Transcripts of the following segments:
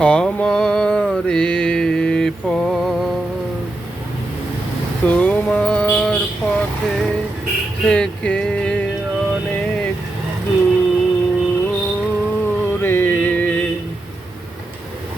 আমার পথ, তোমার পথে থেকে অনেক দূরে।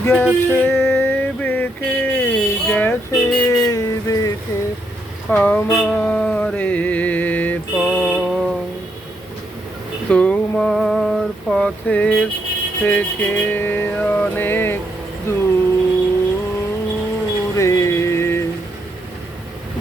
গেছে বেঁকে গেছে বেঁকে আমার পথ, তোমার পথের থেকে অনেক দূরে।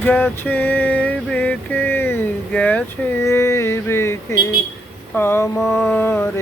গেছে বেঁকে গেছে বেঁকে আমার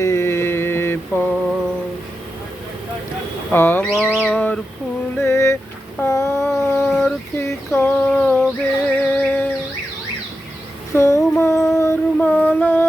পথ। আমার ফুলে আর কি কবে? তোমার মালা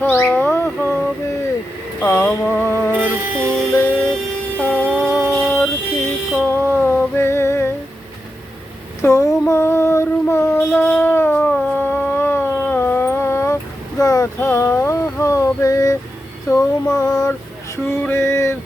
কথা হবে। আমার ফুলে আর কি কবে? তোমার মালা গাথা হবে। তোমার সুরের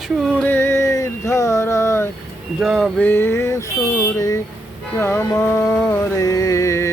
সুরের ধারায় যাবে সরে আমারে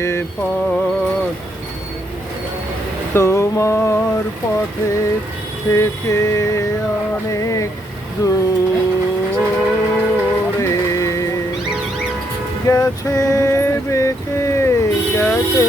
তোমার পথে থেকে অনেক দূরে। গেছে বেঁকে গেছে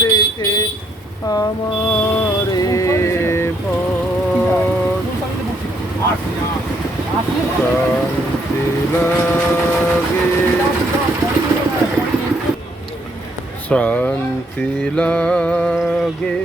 বেঁকে আমারে লাগে। শান্তি লাগে।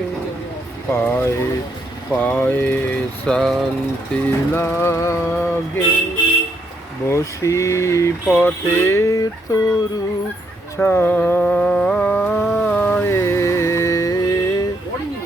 পায়ে পায়ে শান্তি লাগে। বসি পথে তরু ছায়ে।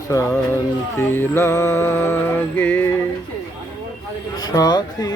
শান্তি লাগে। সাথী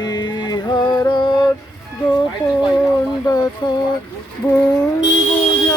হারার গোপন ব্যথা বলব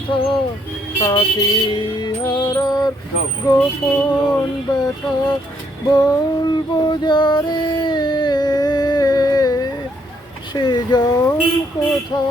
কথা সাথী হারার গোপন ব্যথা বলব যারে? সে জন কথা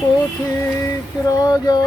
পথিক রাজা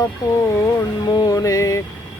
আপন মনে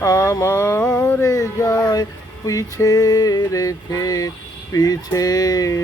আমারে যায় পিছে রেখে পিছে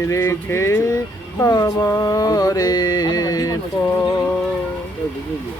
রেখে আমারে।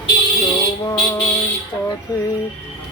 তোমার পথে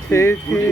থেকে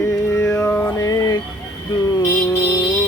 অনেক দূরে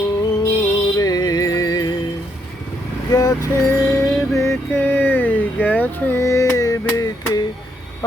গেছে বেঁকে গেছে বেঁকে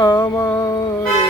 আমার